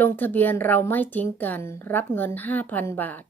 ลงทะเบียนเราไม่ทิ้งกัน รับเงิน 5,000 บาท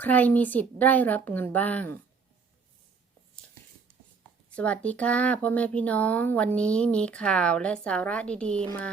ใครมีสิทธิ์ได้รับเงินบ้าง สวัสดีค่ะพ่อแม่พี่น้องวันนี้มีข่าวและสาระดีๆ มา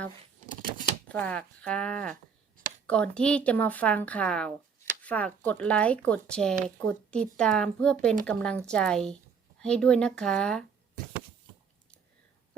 ฝากค่ะ ก่อนที่จะมาฟังข่าว ฝากกดไลค์กดแชร์ กดติดตามเพื่อเป็นกำลังใจให้ด้วยนะคะ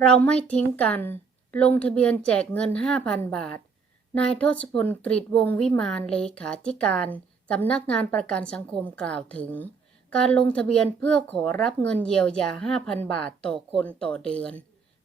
เราไม่ทิ้งกัน ลงทะเบียนแจกเงิน 5,000 บาท นายทศพลกฤษวงวิมานเลขาธิการสำนักงานประกันสังคมกล่าวถึง การลงทะเบียนเพื่อขอรับเงินเยียวยา 5,000 บาทต่อคนต่อเดือน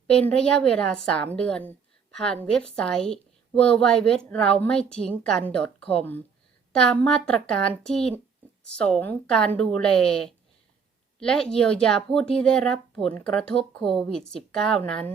เป็นระยะเวลา 3 เดือน ผ่านเว็บไซต์ w w w เราไม่ทิ้งกัน .com ตามมาตรการที่ 2 การดูแล และเยียวยาผู้ที่ได้รับผลกระทบโควิด -19 นั้น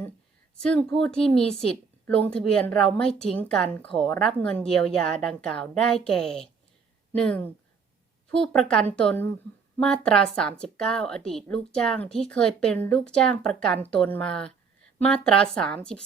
ซึ่งผู้ที่มีสิทธิ์ ลงทะเบียนเราไม่ทิ้งกันขอรับเงินเยียวยาดังกล่าวได้แก่ 1. ผู้ประกันตนมาตรา 39 อดีตลูกจ้างที่เคยเป็นลูกจ้างประกันตนมา มาตรา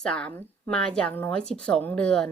33 มาอย่างน้อย 12 เดือน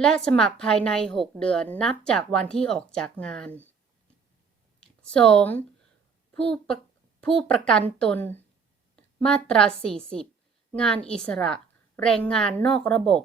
และสมัครภายใน 6 เดือนนับจากวันที่ออกจากงาน 2. ผู้ผู้ประกันตน มาตรา 40 งานอิสระ แรงงานนอกระบบ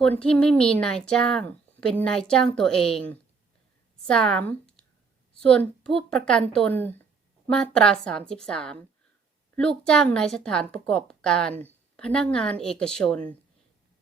คนที่ไม่มีนายจ้างเป็นนายจ้างตัวเอง 3. ส่วนผู้ประกันตนมาตรา 33 ลูกจ้างในสถานประกอบการ พนักงานเอกชน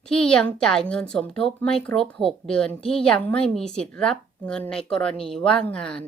ที่ยังจ่ายเงินสมทบไม่ครบ 6 เดือนที่ยังไม่มีสิทธิ์รับเงินในกรณีว่างงาน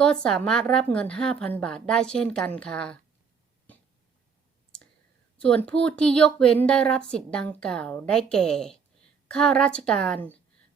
ก็สามารถรับเงิน 5,000 บาทได้เช่นกันค่ะ ส่วนผู้ที่ยกเว้นได้รับสิทธิ์ดังกล่าวได้แก่ ข้าราชการ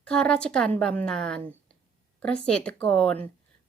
ข้าราชการบำนาญ เกษตรกร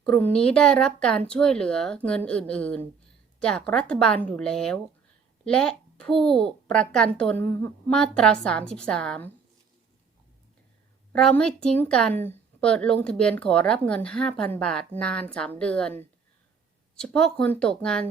กลุ่มนี้ได้รับการช่วยเหลือเงินอื่นๆ จากรัฐบาลอยู่แล้ว และผู้ประกันตนมาตรา 33 เราไม่ทิ้งกันเปิดลงทะเบียนขอรับเงิน 5,000 บาทนาน 3 เดือน เฉพาะคนตกงาน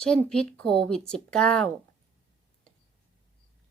เช่นพิษโควิด -19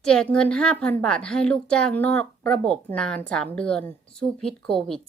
แจกเงิน 5,000 บาทให้ลูกจ้างนอกระบบนาน 3 เดือน สู้พิษโควิด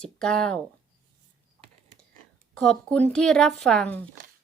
-19 ขอบคุณที่รับฟัง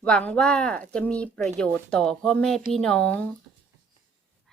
หวังว่าจะมีประโยชน์ต่อพ่อแม่พี่น้อง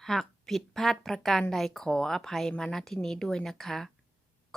หากผิดพลาดประการใดขออภัยมาณที่นี้ด้วยนะคะ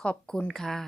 ขอบคุณค่ะ